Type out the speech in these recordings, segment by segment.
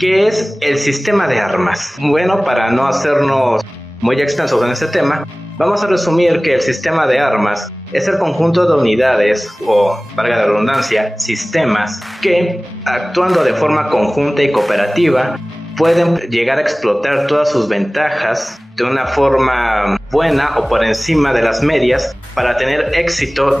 ¿Qué es el sistema de armas? Bueno, para no hacernos muy extensos en este tema, vamos a resumir que el sistema de armas es el conjunto de unidades o, valga la redundancia, sistemas que, actuando de forma conjunta y cooperativa, pueden llegar a explotar todas sus ventajas de una forma buena o por encima de las medias para tener éxito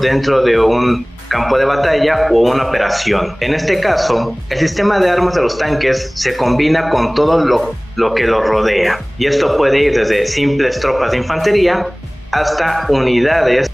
dentro de un campo de batalla o una operación. En este caso, el sistema de armas de los tanques se combina con todo lo, lo que los rodea. Y esto puede ir desde simples tropas de infantería hasta unidades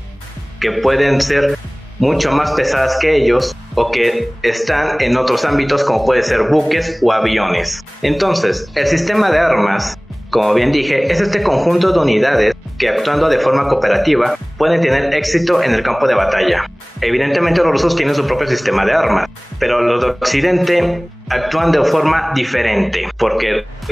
que pueden ser mucho más pesadas que ellos o que están en otros ámbitos como puede ser buques o aviones. Entonces, el sistema de armas, como bien dije, es este conjunto de unidades que actuando de forma cooperativa pueden tener éxito en el campo de batalla. Evidentemente los rusos tienen su propio sistema de armas, pero los de Occidente actúan de forma diferente, porque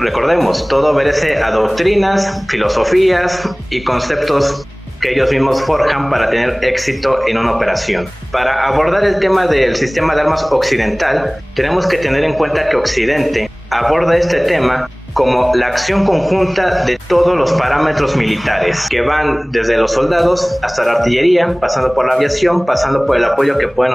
recordemos, todo obedece a doctrinas, filosofías y conceptos que ellos mismos forjan para tener éxito en una operación. Para abordar el tema del sistema de armas occidental, tenemos que tener en cuenta que Occidente aborda este tema como la acción conjunta de todos los parámetros militares, que van desde los soldados hasta la artillería, pasando por la aviación, pasando por el apoyo que pueden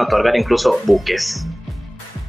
otorgar incluso buques.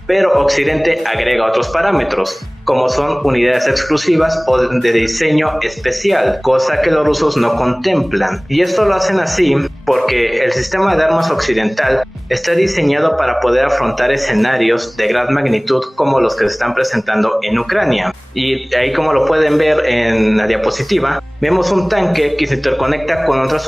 Pero Occidente agrega otros parámetros, como son unidades exclusivas o de diseño especial, cosa que los rusos no contemplan. Y esto lo hacen así porque el sistema de armas occidental está diseñado para poder afrontar escenarios de gran magnitud como los que se están presentando en Ucrania. Y ahí como lo pueden ver en la diapositiva, vemos un tanque que se interconecta con otras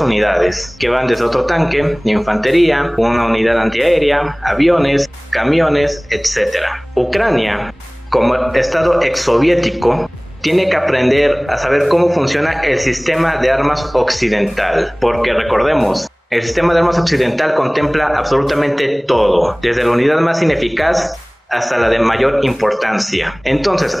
unidades, que van desde otro tanque, infantería, una unidad antiaérea, aviones, camiones, etc. Ucrania como Estado exsoviético, tiene que aprender a saber cómo funciona el sistema de armas occidental, porque recordemos, el sistema de armas occidental contempla absolutamente todo, desde la unidad más ineficaz hasta la de mayor importancia. Entonces,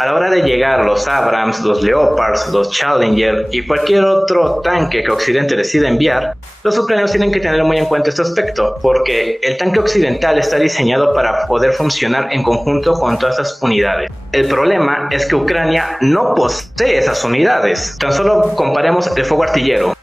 a la hora de llegar los Abrams, los Leopards, los Challenger y cualquier otro tanque que Occidente decida enviar, los ucranianos tienen que tener muy en cuenta este aspecto, porque el tanque occidental está diseñado para poder funcionar en conjunto con todas esas unidades. El problema es que Ucrania no posee esas unidades. Tan solo comparemos el fuego artillero.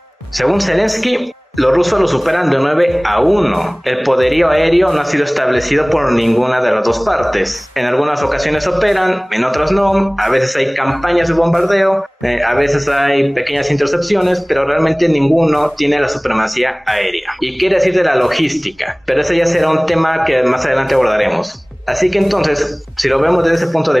Según Zelensky, los rusos lo superan de 9 a 1. El poderío aéreo no ha sido establecido por ninguna de las dos partes. En algunas ocasiones operan, en otras no. A veces hay campañas de bombardeo, eh, a veces hay pequeñas intercepciones, pero realmente ninguno tiene la supremacía aérea. Y quiere decir de la logística, pero ese ya será un tema que más adelante abordaremos. Así que entonces, si lo vemos desde ese punto de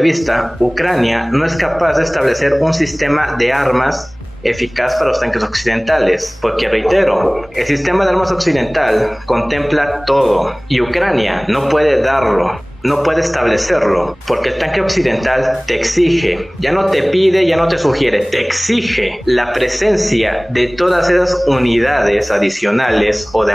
vista, Ucrania no es capaz de establecer un sistema de armas eficaz para los tanques occidentales, porque reitero, el sistema de armas occidental contempla todo y Ucrania no puede darlo no puede establecerlo, porque el tanque occidental te exige, ya no te pide, ya no te sugiere, te exige la presencia de todas esas unidades adicionales o de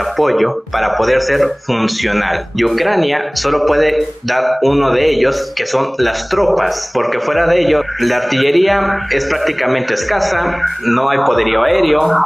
apoyo para poder ser funcional. Y Ucrania solo puede dar uno de ellos, que son las tropas, porque fuera de ello, la artillería es prácticamente escasa, no hay poderío aéreo,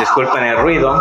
disculpen el ruido,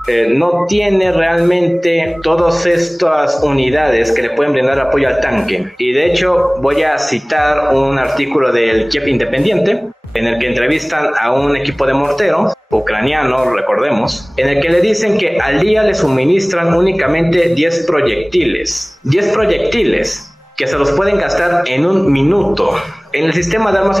eh, no tiene realmente todas estas unidades que le pueden brindar apoyo al tanque. Y de hecho voy a citar un artículo del Kiev Independiente en el que entrevistan a un equipo de morteros ucraniano, recordemos, en el que le dicen que al día le suministran únicamente 10 proyectiles. 10 proyectiles que se los pueden gastar en un minuto. En el sistema de armas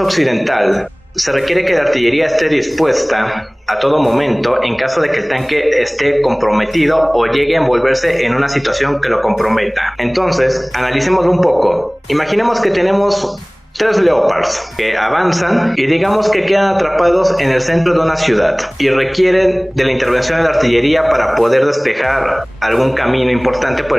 occidental se requiere que la artillería esté dispuesta a todo momento en caso de que el tanque esté comprometido o llegue a envolverse en una situación que lo comprometa. Entonces, analicémoslo un poco. Imaginemos que tenemos tres leopards que avanzan y digamos que quedan atrapados en el centro de una ciudad y requieren de la intervención de la artillería para poder despejar algún camino importante por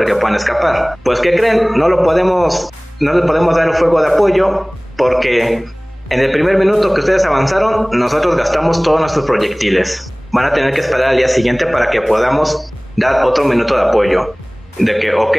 el que puedan escapar. Pues ¿qué creen? No lo podemos no le podemos dar el fuego de apoyo porque en el primer minuto que ustedes avanzaron, nosotros gastamos todos nuestros proyectiles. Van a tener que esperar al día siguiente para que podamos dar otro minuto de apoyo. De que, ok,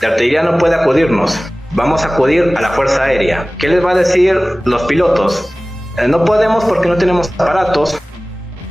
la artillería no puede acudirnos, vamos a acudir a la Fuerza Aérea. ¿Qué les va a decir los pilotos? Eh, no podemos porque no tenemos aparatos.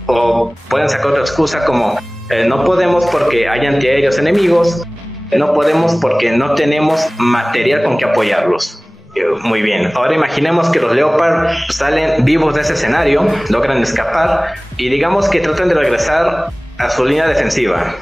O pueden sacar otra excusa como, eh, no podemos porque hay antiaéreos enemigos. No podemos porque no tenemos material con que apoyarlos. Eh, muy bien, ahora imaginemos que los Leopard salen vivos de ese escenario, logran escapar y digamos que tratan de regresar a su línea defensiva,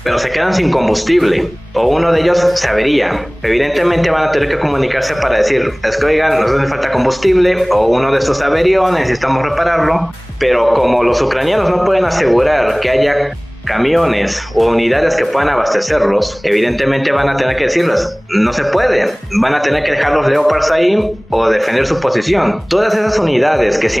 pero se quedan sin combustible o uno de ellos se avería. Evidentemente van a tener que comunicarse para decir, es que oigan, nos hace falta combustible o uno de estos averió, necesitamos repararlo, pero como los ucranianos no pueden asegurar que haya camiones o unidades que puedan abastecerlos, evidentemente van a tener que decirles, no se puede, van a tener que dejar los Leopards ahí o defender su posición. Todas esas unidades que se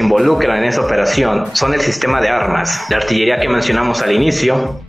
involucran en esa operación son el sistema de armas, la artillería que mencionamos al inicio,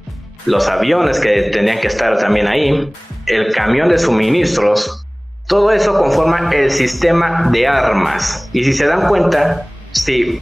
los aviones que tendrían que estar también ahí, el camión de suministros, todo eso conforma el sistema de armas. Y si se dan cuenta, si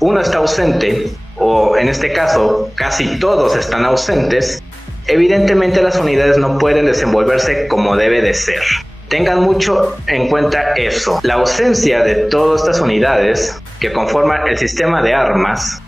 uno está ausente, o en este caso casi todos están ausentes, evidentemente las unidades no pueden desenvolverse como debe de ser. Tengan mucho en cuenta eso. La ausencia de todas estas unidades que conforman el sistema de armas,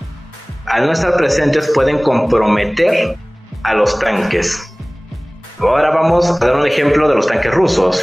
al no estar presentes pueden comprometer a los tanques. Ahora vamos a dar un ejemplo de los tanques rusos.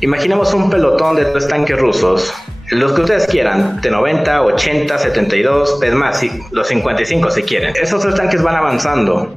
Imaginemos un pelotón de tres tanques rusos, los que ustedes quieran, de 90, 80, 72, es más, los 55 si quieren. Esos tanques van avanzando.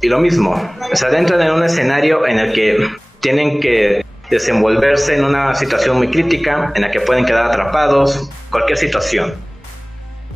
Y lo mismo, se adentran en un escenario en el que tienen que desenvolverse en una situación muy crítica, en la que pueden quedar atrapados, cualquier situación.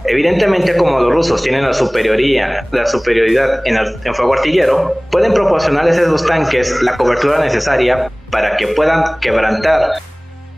Evidentemente, como los rusos tienen la superioría, la superioridad en, el, fuego artillero, pueden proporcionarles a esos tanques la cobertura necesaria para que puedan quebrantar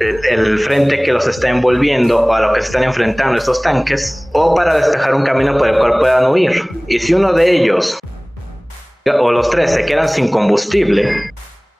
el, frente que los está envolviendo o a lo que se están enfrentando estos tanques, o para despejar un camino por el cual puedan huir. Y si uno de ellos o los tres se quedan sin combustible,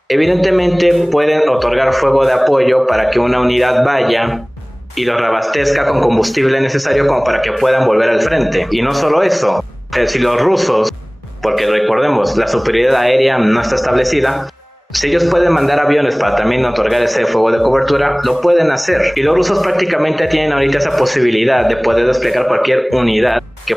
evidentemente pueden otorgar fuego de apoyo para que una unidad vaya y los reabastezca con combustible necesario como para que puedan volver al frente. Y no solo eso, si los rusos, porque recordemos, la superioridad aérea no está establecida, si ellos pueden mandar aviones para también otorgar ese fuego de cobertura, lo pueden hacer. Y los rusos prácticamente tienen ahorita esa posibilidad de poder desplegar cualquier unidad que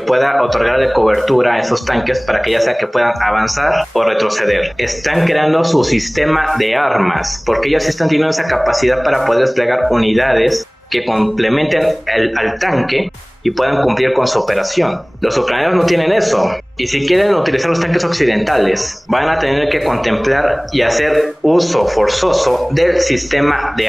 pueda otorgarle cobertura a esos tanques para que ya sea que puedan avanzar o retroceder. Están creando su sistema de armas porque ellos están teniendo esa capacidad para poder desplegar unidades que complementen al tanque y puedan cumplir con su operación. Los ucranianos no tienen eso. Y si quieren utilizar los tanques occidentales, van a tener que contemplar y hacer uso forzoso del sistema de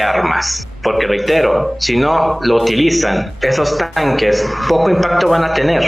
armas. Porque reitero, si no lo utilizan, esos tanques poco impacto van a tener.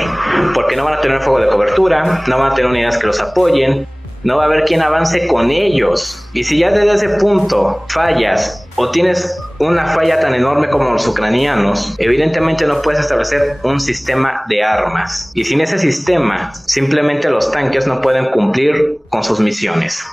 Porque no van a tener fuego de cobertura, no van a tener unidades que los apoyen, no va a haber quien avance con ellos. Y si ya desde ese punto fallas o tienes una falla tan enorme como los ucranianos, evidentemente no puedes establecer un sistema de armas. Y sin ese sistema, simplemente los tanques no pueden cumplir con sus misiones.